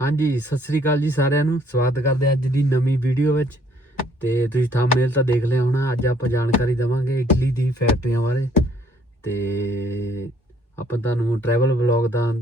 ਹਾਂਜੀ, ਸਤਿ ਸ੍ਰੀ ਅਕਾਲ ਜੀ ਸਾਰਿਆਂ ਨੂੰ। ਸਵਾਗਤ ਕਰਦੇ ਅੱਜ ਦੀ ਨਵੀਂ ਵੀਡੀਓ ਵਿੱਚ। ਤੇ ਤੁਸੀਂ ਥੰਬਨੇਲ ਤਾਂ ਦੇਖ ਲਿਆ ਹੋਣਾ, ਅੱਜ ਆਪਾਂ ਜਾਣਕਾਰੀ ਦਵਾਂਗੇ ਇਟਲੀ ਦੀ ਫੈਕਟਰੀਆਂ ਬਾਰੇ। ਤੇ ਆਪਾਂ ਤੁਹਾਨੂੰ ਟਰੈਵਲ ਵਲੌਗ ਦਾ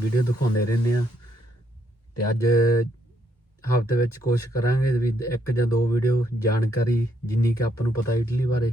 ਵੀਡੀਓ ਦਿਖਾਉਂਦੇ ਰਹਿੰਦੇ ਆ ਤੇ ਅੱਜ ਹਫ਼ਤੇ ਵਿੱਚ ਕੋਸ਼ਿਸ਼ ਕਰਾਂਗੇ ਵੀ ਇੱਕ ਜਾਂ ਦੋ ਵੀਡੀਓ ਜਾਣਕਾਰੀ, ਜਿੰਨੀ ਕਿ ਆਪਾਂ ਨੂੰ ਪਤਾ ਇਟਲੀ ਬਾਰੇ।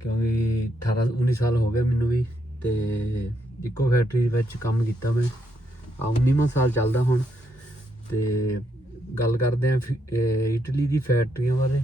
ਕਿਉਂਕਿ 18 19 ਸਾਲ ਹੋ ਗਏ ਮੈਨੂੰ ਵੀ। ਤੇ ਇੱਕੋ ਫੈਕਟਰੀ ਵਿੱਚ ਕੰਮ ਕੀਤਾ ਮੈਂ। ਆ 19ਵਾਂ ਸਾਲ ਚੱਲਦਾ ਹੁਣ ਤੇ ਗੱਲ ਕਰਦੇ ਆ ਇਟਲੀ ਦੀ ਫੈਕਟਰੀਆਂ ਬਾਰੇ।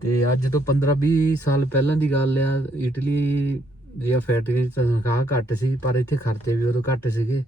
ਤੇ ਅੱਜ ਤੋਂ 15 20 ਸਾਲ ਪਹਿਲਾਂ ਦੀ ਗੱਲ ਆ, ਇਟਲੀ ਦੀਆਂ ਫੈਕਟਰੀਆਂ 'ਚ ਤਨਖਾਹ ਘੱਟ ਸੀ, ਪਰ ਇੱਥੇ ਖਰਚੇ ਵੀ ਉਦੋਂ ਘੱਟ ਸੀਗੇ।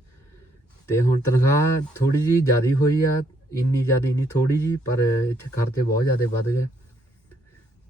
ਤੇ ਹੁਣ ਤਨਖਾਹ ਥੋੜੀ ਜੀ ਜ਼ਿਆਦਾ ਹੋਈ ਆ, ਇੰਨੀ ਜ਼ਿਆਦਾ ਨਹੀਂ ਥੋੜੀ ਜੀ ਪਰ ਇੱਥੇ ਖਰਚੇ ਬਹੁਤ ਜ਼ਿਆਦਾ ਵੱਧ ਗਏ।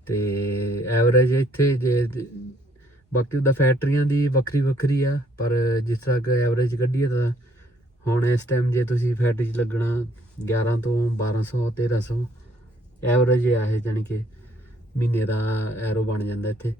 ਤੇ ਐਵਰੇਜ ਇੱਥੇ ਜੇ ਬਾਕੀ ਉਹਦਾ ਫੈਕਟਰੀਆਂ ਦੀ ਵੱਖਰੀ ਵੱਖਰੀ ਆ, ਪਰ ਜਿਸ ਤਰ੍ਹਾਂ ਐਵਰੇਜ ਕੱਢੀਏ ਤਾਂ ਹੁਣ ਇਸ ਟਾਈਮ ਜੇ ਤੁਸੀਂ ਫੈਕਟਰੀ 'ਚ ਲੱਗਣਾ 11 ਤੋਂ 1200 1300 ਐਵਰੇਜ ਆ ਇਹ ਜਾਣੀ ਕਿ ਮਹੀਨੇ ਦਾ ਐਰੋ ਬਣ ਜਾਂਦਾ ਇੱਥੇ।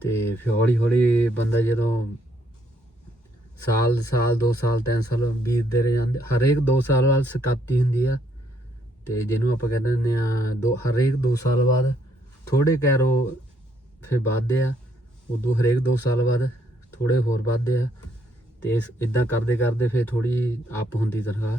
ਤੇ ਫਿਰ ਹੌਲੀ ਹੌਲੀ ਬੰਦਾ ਜਦੋਂ ਸਾਲ ਸਾਲ 2 ਸਾਲ 3 ਸਾਲ ਬੀਤਦੇ ਰਹਿ ਜਾਂਦੇ, ਹਰੇਕ 2 ਸਾਲ ਬਾਅਦ ਸਕਾਤੀ ਹੁੰਦੀ ਆ। ਤੇ ਜਿਹਨੂੰ ਆਪਾਂ ਕਹਿੰਦੇ ਹੁੰਦੇ ਆ, ਦੋ, ਹਰੇਕ 2 ਸਾਲ ਬਾਅਦ ਥੋੜੇ ਕੈਰੋ ਫਿਰ ਵੱਧਦੇ ਆ। ਉਦੋਂ ਹਰੇਕ 2 ਸਾਲ ਬਾਅਦ ਥੋੜੇ ਹੋਰ ਵੱਧਦੇ ਆ ਤੇ ਇਦਾਂ ਕਰਦੇ ਕਰਦੇ ਫਿਰ ਥੋੜੀ ਅਪ ਹੁੰਦੀ ਤਨਖਾਹ।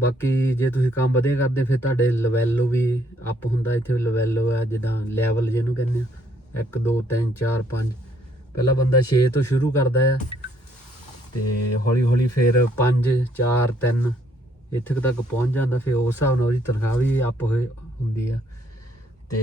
ਬਾਕੀ ਜੇ ਤੁਸੀਂ ਕੰਮ ਵਧੀਆ ਕਰਦੇ, ਫਿਰ ਤੁਹਾਡੇ ਲੈਵਲ ਵੀ ਅਪ ਹੁੰਦਾ। ਇੱਥੇ ਲੈਵਲ ਆ, ਜਿੱਦਾਂ ਲੈਵਲ ਜਿਹਨੂੰ ਕਹਿੰਦੇ ਆ 1 2 3 4 5 ਪਹਿਲਾ ਬੰਦਾ 6 ਤੋਂ ਸ਼ੁਰੂ ਕਰਦਾ ਆ ਤੇ ਹੌਲੀ ਹੌਲੀ ਫਿਰ 5 4 3 ਇੱਥੇ ਕੁ ਤੱਕ ਪਹੁੰਚ ਜਾਂਦਾ। ਫਿਰ ਉਸ ਹਿਸਾਬ ਨਾਲ ਉਹਦੀ ਤਨਖਾਹ ਵੀ ਅਪ ਹੋਏ, ਹੁੰਦੀ ਆ। ਤੇ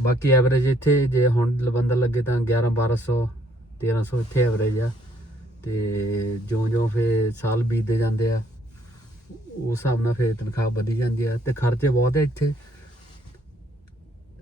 ਬਾਕੀ ਐਵਰੇਜ ਇੱਥੇ ਜੇ ਹੁਣ ਬੰਦਾ ਲੱਗੇ ਤਾਂ 11 1200 1300 ਇੱਥੇ ਐਵਰੇਜ ਆ। ਤੇ ਜਿਉਂ ਜਿਉਂ ਫਿਰ ਸਾਲ ਬੀਤਦੇ ਜਾਂਦੇ ਆ ਉਸ ਹਿਸਾਬ ਨਾਲ ਫਿਰ ਤਨਖਾਹ ਵਧੀ ਜਾਂਦੀ ਆ ਤੇ ਖਰਚੇ ਬਹੁਤ ਆ ਇੱਥੇ।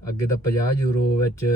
ਅੱਗੇ ਤਾਂ 50 ਯੂਰੋ ਵਿੱਚ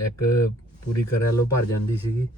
ਇੱਕ ਪੂਰੀ ਕਰਿਆ ਲੋ ਭਰ ਜਾਂਦੀ ਸੀਗੀ।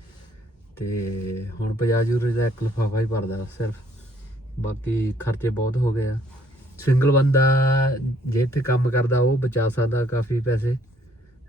ਤੇ ਹੁਣ 50 ਯੂਰੋ ਦਾ ਇੱਕ ਲਫਾਫਾ ਹੀ ਭਰਦਾ ਸਿਰਫ। ਬਾਕੀ ਖਰਚੇ ਬਹੁਤ ਹੋ ਗਏ ਆ। ਸਿੰਗਲ ਬੰਦਾ ਜੇ ਇੱਥੇ ਕੰਮ ਕਰਦਾ, ਉਹ ਬਚਾ ਸਕਦਾ ਕਾਫੀ ਪੈਸੇ।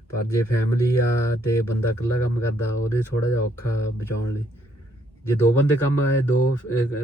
ਪਰ ਜੇ ਫੈਮਿਲੀ ਆ ਤੇ ਬੰਦਾ ਇਕੱਲਾ ਕੰਮ ਕਰਦਾ, ਉਹਦੇ ਥੋੜਾ ਜਿਹਾ ਔਖਾ ਬਚਾਉਣ ਲਈ। ਜੇ ਦੋ ਬੰਦੇ ਕੰਮ ਆਏ, ਦੋ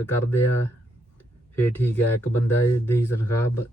ਕਰਦੇ ਆ, ਫੇਰ ਠੀਕ ਹੈ ਇੱਕ ਬੰਦਾ ਦੀ ਤਨਖਾਹ ਬ-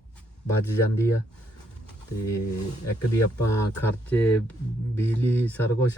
ਬਚ ਜਾਂਦੀ ਆ। ਤੇ ਇੱਕ ਦੀ ਆਪਾਂ ਖਰਚੇ, ਬਿਜਲੀ, ਸਾਰਾ ਕੁਝ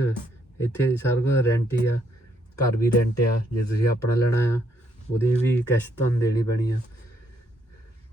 ਇੱਥੇ ਸਾਰਾ ਕੁਝ ਰੈਂਟ ਹੀ ਆ। ਘਰ ਵੀ ਰੈਂਟ ਆ, ਜੇ ਤੁਸੀਂ ਆਪਣਾ ਲੈਣਾ ਆ, ਉਹਦੀ ਵੀ ਕਿਸ਼ਤ ਤੁਹਾਨੂੰ ਦੇਣੀ ਪੈਣੀ ਆ।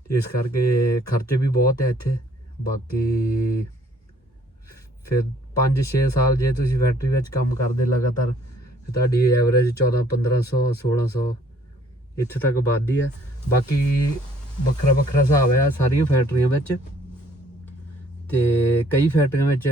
ਇਸ ਕਰਕੇ ਖਰਚੇ ਵੀ ਬਹੁਤ ਆ ਇੱਥੇ। ਬਾਕੀ ਫਿਰ 5-6 ਸਾਲ ਜੇ ਤੁਸੀਂ ਫੈਕਟਰੀ ਵਿੱਚ ਕੰਮ ਕਰਦੇ ਲਗਾਤਾਰ ਤੁਹਾਡੀ ਐਵਰੇਜ 14 1500 1600 ਇੱਥੇ ਤੱਕ ਵੱਧਦੀ ਹੈ ਬਾਕੀ ਵੱਖਰਾ ਵੱਖਰਾ ਹਿਸਾਬ ਆ ਸਾਰੀਆਂ ਫੈਕਟਰੀਆਂ ਵਿੱਚ। ਤੇ ਕਈ ਫੈਕਟਰੀਆਂ ਵਿੱਚ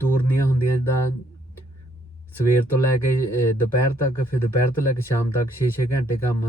ਟੂਰਨੀਆਂ ਹੁੰਦੀਆਂ, ਜਿੱਦਾਂ ਸਵੇਰ ਤੋਂ ਲੈ ਕੇ ਦੁਪਹਿਰ ਤੱਕ, ਫਿਰ ਦੁਪਹਿਰ ਤੋਂ ਲੈ ਕੇ ਸ਼ਾਮ ਤੱਕ 6-6 ਘੰਟੇ ਕੰਮ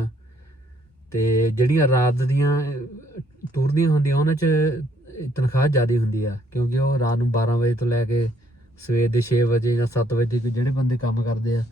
ਤੇ ਜਿਹੜੀਆਂ ਰਾਤ ਦੀਆਂ ਅਹ, ਤੂਰਨੀਆਂ ਹੁੰਦੀਆਂ ਉਹਨਾਂ 'ਚ ਤਨਖਾਹ ਜ਼ਿਆਦਾ ਹੁੰਦੀ ਆ ਕਿਉਂਕਿ ਉਹ ਰਾਤ ਨੂੰ 12 ਵਜੇ ਤੋਂ ਲੈ ਕੇ ਸਵੇਰ ਦੇ 6 ਵਜੇ ਜਾਂ 7 ਵਜੇ ਤੱਕ ਜਿਹੜੇ ਬੰਦੇ ਕੰਮ ਕਰਦੇ ਆ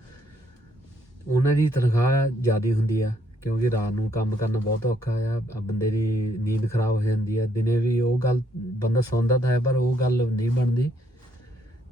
ਉਹਨਾਂ ਦੀ ਤਨਖਾਹ ਜ਼ਿਆਦਾ ਹੁੰਦੀ ਆ ਕਿਉਂਕਿ ਰਾਤ ਨੂੰ ਕੰਮ ਕਰਨਾ ਬਹੁਤ ਔਖਾ ਆ ਆ ਬੰਦੇ ਦੀ ਨੀਂਦ ਖਰਾਬ ਹੋ ਜਾਂਦੀ ਆ ਦਿਨੇ ਵੀ ਉਹ ਗੱਲ ਬੰਦਾ ਸੌਂਦਾ ਤਾਂ ਹੈ ਪਰ ਉਹ ਗੱਲ ਨਹੀਂ ਬਣਦੀ।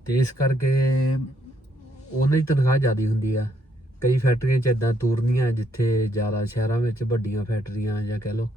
ਤੇ ਇਸ ਕਰਕੇ ਉਹਨਾਂ ਦੀ ਤਨਖਾਹ ਜ਼ਿਆਦਾ ਹੁੰਦੀ ਆ। ਕਈ ਫੈਕਟਰੀਆਂ 'ਚ ਇਦਾਂ ਤੂਰਨੀਆਂ ਜਿੱਥੇ ਜ਼ਿਆਦਾ ਸ਼ਹਿਰਾਂ ਵਿੱਚ ਵੱਡੀਆਂ ਫੈਕਟਰੀਆਂ ਜਾਂ ਕਹਿ ਲਓ।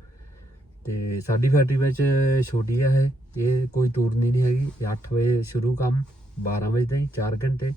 ਤੇ ਸਾਡੀ ਫੈਕਟਰੀ ਵਿੱਚ ਛੋਟੀ ਆ ਇਹ ਇਹ ਕੋਈ ਤੂਰਨੀ ਨਹੀਂ ਹੈਗੀ। ਇਹ 8 ਵਜੇ ਸ਼ੁਰੂ ਕੰਮ 12 ਵਜੇ ਤਾਈਂ 4 ਘੰਟੇ।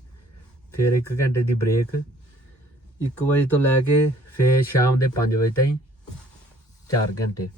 ਫਿਰ 1 ਘੰਟੇ ਦੀ ਬ੍ਰੇਕ। 1 ਵਜੇ ਤੋਂ ਲੈ ਕੇ ਫਿਰ ਸ਼ਾਮ ਦੇ 5 ਵਜੇ ਤਾਈਂ 4 ਘੰਟੇ।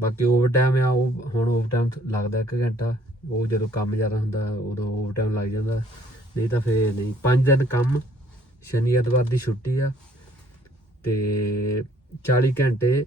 ਬਾਕੀ ਓਵਰਟਾਈਮ ਆ, ਉਹ ਹੁਣ ਓਵਰਟਾਈਮ ਲੱਗਦਾ 1 ਘੰਟਾ। ਉਹ ਜਦੋਂ ਕੰਮ ਜ਼ਿਆਦਾ ਹੁੰਦਾ, ਉਦੋਂ ਓਵਰਟਾਈਮ ਲੱਗ ਜਾਂਦਾ। ਨਹੀਂ ਤਾਂ ਫੇਰ ਨਹੀਂ 5 ਦਿਨ ਕੰਮ ਸ਼ਨੀ ਐਤਵਾਰ ਦੀ ਛੁੱਟੀ ਆ ਤੇ 40 ਘੰਟੇ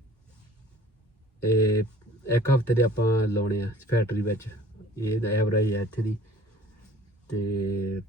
ਇਹ ਇੱਕ ਹਫ਼ਤੇ ਦੇ ਆਪਾਂ ਲਾਉਣੇ ਆ ਫੈਕਟਰੀ ਵਿੱਚ। ਇਹ ਐਵਰੇਜ ਹੈ ਇੱਥੇ ਦੀ। ਤੇ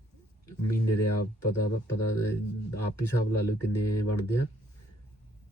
ਮਹੀਨੇ ਦੇ ਆਪ ਪਤਾ ਪਤਾ ਆਪ ਹੀ ਹਿਸਾਬ ਲਾ ਲਓ ਕਿੰਨੇ ਬਣਦੇ ਆ।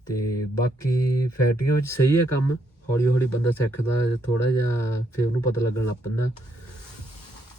ਤੇ ਬਾਕੀ ਫੈਕਟਰੀਆਂ ਵਿੱਚ ਸਹੀ ਹੈ ਕੰਮ। ਹੌਲੀ ਹੌਲੀ ਬੰਦਾ ਸਿੱਖਦਾ ਥੋੜਾ ਜਿਹਾ ਫਿਰ ਉਹਨੂੰ ਪਤਾ ਲੱਗਣ ਲੱਗ ਪੈਂਦਾ।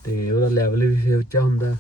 ਤੇ ਉਹਦਾ ਲੈਵਲ ਵੀ ਫਿਰ ਉੱਚਾ ਹੁੰਦਾ।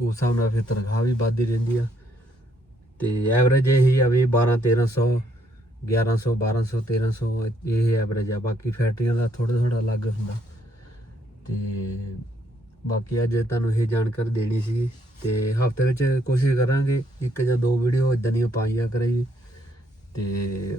ਉਸ ਹਿਸਾਬ ਨਾਲ ਫਿਰ ਤਨਖਾਹ ਵੀ ਵੱਧਦੀ ਰਹਿੰਦੀ ਆ। ਤੇ ਐਵਰੇਜ ਇਹੀ ਆ ਵੀ 12 1300 1100 1200 1300 ਇਹ ਐਵਰੇਜ ਆ। ਬਾਕੀ ਫੈਕਟਰੀਆਂ ਦਾ ਥੋੜਾ ਥੋੜਾ ਅਲੱਗ ਹੁੰਦਾ। ਤੇ ਬਾਕੀ ਅੱਜ ਤੁਹਾਨੂੰ ਇਹ ਜਾਣਕਾਰੀ ਦੇਣੀ ਸੀ ਤੇ ਹਫ਼ਤੇ ਵਿੱਚ ਕੋਸ਼ਿਸ਼ ਕਰਾਂਗੇ ਇੱਕ ਜਾਂ ਦੋ ਵੀਡੀਓ ਇਦਾਂ ਦੀਆਂ ਪਾਈਆਂ ਕਰਾਈ ਤੇ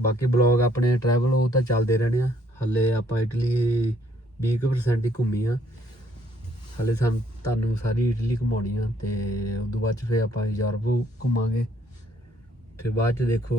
ਬਾਕੀ ਬਲੌਗ ਆਪਣੇ ਟਰੈਵਲ ਉਹ ਤਾਂ ਚੱਲਦੇ ਰਹਿਣੇ ਆ। ਹੱਲੇ ਆਪਾਂ ਇਟਲੀ 20% ਹੀ ਘੁੰਮੀ ਆ। ਹਲੇ ਸਾਨੂੰ ਤੁਹਾਨੂੰ ਸਾਰੀ ਇਟਲੀ ਘੁਮਾਉਣੀ ਆ ਤੇ ਉਸ ਤੋਂ ਬਾਅਦ ਚ ਫਿਰ ਆਪਾਂ ਯੂਰਪ ਘੁੰਮਾਂਗੇ। ਫਿਰ ਬਾਅਦ ਚ ਦੇਖੋ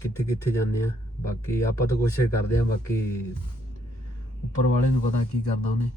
ਕਿੱਥੇ ਕਿੱਥੇ ਜਾਂਦੇ ਆ। ਬਾਕੀ ਆਪਾਂ ਤਾਂ ਕੋਸ਼ਿਸ਼ ਕਰਦੇ ਆ, ਬਾਕੀ ਉੱਪਰ ਵਾਲੇ ਨੂੰ ਪਤਾ ਕੀ ਕਰਦਾ ਉਹਨੇ।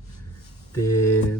ਤੇ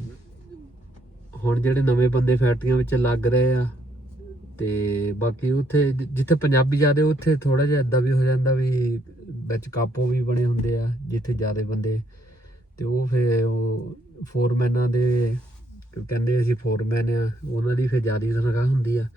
ਹੁਣ ਜਿਹੜੇ ਨਵੇਂ ਬੰਦੇ ਫੈਕਟਰੀਆਂ ਵਿੱਚ ਲੱਗ ਰਹੇ ਆ, ਤੇ ਬਾਕੀ ਉੱਥੇ ਜਿੱਥੇ ਪੰਜਾਬੀ ਜ਼ਿਆਦੇ, ਉੱਥੇ ਥੋੜਾ ਜਿਹਾ ਇਦਾਂ ਵੀ ਹੋ ਜਾਂਦਾ ਵੀ ਵਿੱਚ ਕਾਪੋ ਵੀ ਬਣੇ ਹੁੰਦੇ ਆ, ਜਿੱਥੇ ਜ਼ਿਆਦੇ ਬੰਦੇ ਤੇ ਉਹ ਫਿਰ ਉਹ ਫੋਰਮੈਨਾਂ ਦੇ, ਕਹਿੰਦੇ ਅਸੀਂ ਫੋਰਮੈਨ ਆ, ਉਹਨਾਂ ਦੀ ਫਿਰ ਜ਼ਿਆਦਾ ਤਨਖਾਹ ਹੁੰਦੀ ਆ।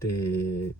ਤੇ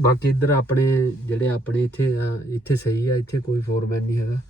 ਬਾਕੀ ਇੱਧਰ ਆਪਣੇ ਜਿਹੜੇ ਆਪਣੇ ਇੱਥੇ ਆ ਇੱਥੇ ਸਹੀ ਆ, ਇੱਥੇ ਕੋਈ ਫੋਰਮੈਨ ਨਹੀਂ ਹੈਗਾ।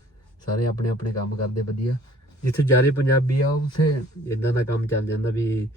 ਸਾਰੇ ਆਪਣੇ ਆਪਣੇ ਕੰਮ ਕਰਦੇ ਵਧੀਆ। ਜਿੱਥੇ ਜ਼ਿਆਦਾ ਪੰਜਾਬੀ ਆ, ਉੱਥੇ ਇਦਾਂ ਦਾ ਕੰਮ ਚੱਲ ਜਾਂਦਾ ਵੀ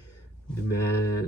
ਮੈਂ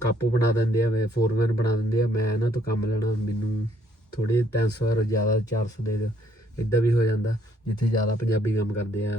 ਕਾਪੂ ਬਣਾ ਦਿੰਦੇ ਆ ਵੇ ਫੋਰਮੈਨ ਬਣਾ ਦਿੰਦੇ ਆ, ਮੈਂ ਇਹਨਾਂ ਤੋਂ ਕੰਮ ਲੈਣਾ, ਮੈਨੂੰ ਥੋੜੇ 300 ਔਰ ਜ਼ਿਆਦਾ 400 ਦੇ ਦਿਓ। ਇਦਾਂ ਵੀ ਹੋ ਜਾਂਦਾ, ਜਿੱਥੇ ਜ਼ਿਆਦਾ ਪੰਜਾਬੀ ਕੰਮ ਕਰਦੇ ਆ,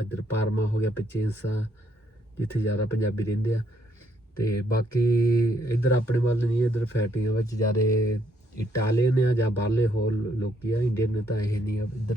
ਇੱਧਰ ਪਾਰਮਾ ਹੋ ਗਿਆ ਪਚੇਂਸਾ ਜਿੱਥੇ ਜ਼ਿਆਦਾ ਪੰਜਾਬੀ ਰਹਿੰਦੇ ਆ। ਤੇ ਬਾਕੀ ਇੱਧਰ ਆਪਣੇ ਵੱਲ ਨਹੀਂ, ਇੱਧਰ ਫੈਕਟਰੀਆਂ ਵਿੱਚ ਜ਼ਿਆਦਾ ਇਟਾਲੀਅਨ ਆ ਜਾਂ ਬਾਹਰਲੇ ਹੋਰ ਲੋਕੀ ਆ, ਇੰਡੀਅਨ ਤਾਂ ਇਹ ਨਹੀਂ ਆ ਇੱਧਰ।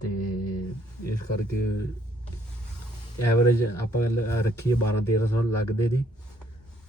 ਤੇ ਇਸ ਕਰਕੇ ਐਵਰੇਜ ਆਪਾਂ ਲ- ਰੱਖੀਏ 12 1300 ਲੱਗਦੇ ਦੀ।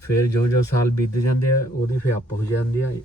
ਫਿਰ ਜੋ ਜੋ ਸਾਲ ਬੀਤ ਜਾਂਦੇ ਆ, ਉਹਦੀ ਫਿਰ ਅਪ ਹੋ ਜਾਂਦੀ ਆ।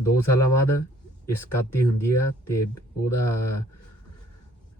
2 ਸਾਲਾਂ ਬਾਅਦ ਇਸਕਾਤੀ ਹੁੰਦੀ ਆ ਤੇ ਉਹਦਾ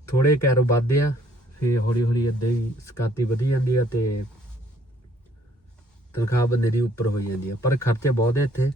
ਥੋੜੇ ਕੈਰੋ ਵੱਧਦੇ ਆ ਫਿਰ ਹੌਲੀ ਹੌਲੀ ਇੱਦਾਂ ਹੀ ਸਕਾਤੀ ਵਧੀ ਜਾਂਦੀ ਆ ਤੇ ਤਨਖਾਹ ਬੰਦੇ ਦੀ ਉੱਪਰ ਹੋਈ ਜਾਂਦੀ ਆ। ਪਰ ਖਰਚੇ ਬਹੁਤ ਆ ਇੱਥੇ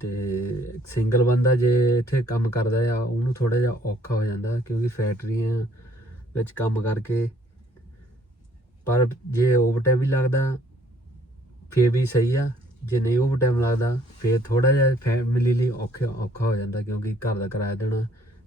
ਤੇ ਸਿੰਗਲ ਬੰਦਾ ਜੇ ਇੱਥੇ ਕੰਮ ਕਰਦਾ ਆ, ਉਹਨੂੰ ਥੋੜਾ ਜਿਹਾ ਔਖਾ ਹੋ ਜਾਂਦਾ ਕਿਉਂਕਿ ਫੈਕਟਰੀਆਂ ਵਿੱਚ ਕੰਮ ਕਰਕੇ। ਪਰ ਜੇ ਓਵਰਟਾਈਮ ਵੀ ਲੱਗਦਾ, ਫੇਰ ਵੀ ਸਹੀ ਆ। ਜੇ ਨਹੀਂ ਉਹ ਟਾਈਮ ਲੱਗਦਾ, ਫੇਰ ਥੋੜਾ ਜਿਹਾ ਫੈਮਿਲੀ ਲਈ ਔਖਾ ਔਖਾ ਹੋ ਜਾਂਦਾ ਕਿਉਂਕਿ ਘਰ ਦਾ ਕਿਰਾਇਆ ਦੇਣਾ,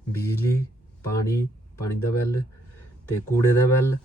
ਬਿਜਲੀ, ਪਾਣੀ ਪਾਣੀ ਦਾ ਬਿੱਲ ਤੇ ਕੂੜੇ ਦਾ ਬਿੱਲ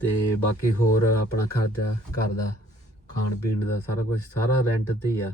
ਤੇ ਬਾਕੀ ਹੋਰ ਆਪਣਾ ਖਰਚਾ ਘਰ ਦਾ, ਖਾਣ ਪੀਣ ਦਾ ਸਾਰਾ ਕੁਝ ਸਾਰਾ ਰੈਂਟ ਤੇ ਹੀ ਆ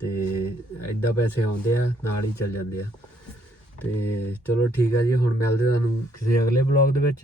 ਤੇ ਐਦਾਂ ਪੈਸੇ ਆਉਂਦੇ ਆ, ਨਾਲ ਹੀ ਚੱਲ ਜਾਂਦੇ ਆ। ਤੇ ਚਲੋ ਠੀਕ ਆ ਜੀ, ਹੁਣ ਮਿਲਦੇ ਤੁਹਾਨੂੰ ਕਿਸੇ ਅਗਲੇ ਬਲੌਗ ਦੇ ਵਿੱਚ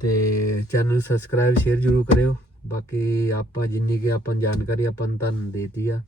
ਤੇ ਚੈਨਲ ਨੂੰ ਸਬਸਕ੍ਰਾਈਬ ਸ਼ੇਅਰ ਜ਼ਰੂਰ ਕਰਿਓ। ਬਾਕੀ ਆਪਾਂ ਜਿੰਨੀ ਕਿ ਆਪਾਂ ਨੂੰ ਜਾਣਕਾਰੀ ਆਪਾਂ ਨੂੰ ਤੁਹਾਨੂੰ ਦੇਤੀ ਆ,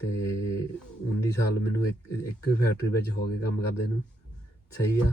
ਤੇ 19 ਸਾਲ ਮੈਨੂੰ ਇੱਕ ਇੱਕ ਹੀ ਫੈਕਟਰੀ ਵਿੱਚ ਹੋ ਕੇ ਕੰਮ ਕਰਦੇ ਨੂੰ ਸਹੀ ਆ,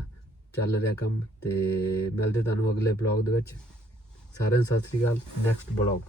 ਚੱਲ ਰਿਹਾ ਕੰਮ, ਤੇ ਮਿਲਦੇ ਤੁਹਾਨੂੰ ਅਗਲੇ ਬਲੌਗ ਦੇ ਵਿੱਚ। ਸਾਰਿਆਂ ਨੂੰ ਸਤਿ ਸ੍ਰੀ ਅਕਾਲ ਨੈਕਸਟ ਬਲੌਗ